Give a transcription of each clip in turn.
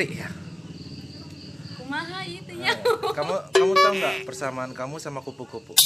Cakri ya. kumaha itu ya Kamu kamu tahu nggak persamaan kamu sama kupu-kupu?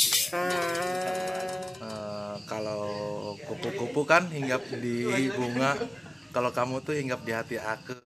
Eh, kalau kupu-kupu kan hinggap di bunga, kalau kamu tuh hinggap di hati aku.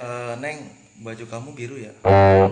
Eh, Neng, baju kamu biru ya?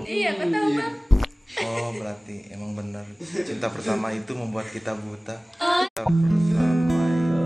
iya betul bang Oh, berarti emang benar. Cinta pertama itu membuat kita buta. Cinta pertama itu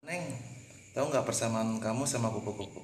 Neng, tahu nggak persamaan kamu sama kupu-kupu?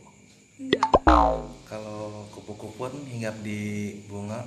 Kalau kupu-kupu kan hinggap di bunga,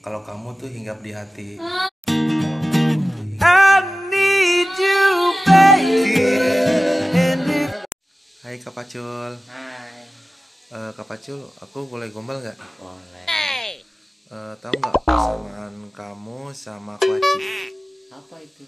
kalau kamu tuh hinggap di hati. Hai Kak Pacul. Hai. Eh, Kak Pacul, aku boleh gombal nggak? Boleh. Eh, tahu nggak persamaan kamu sama Kuaci? Apa itu?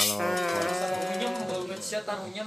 Kalau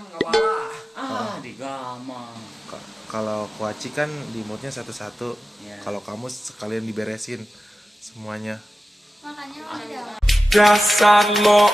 ngawala. Ah, di gama. ka- kalau Kuaci kan di moodnya satu-satu. Ya. Kalau kamu sekalian diberesin semuanya. makanya ada Dasar lo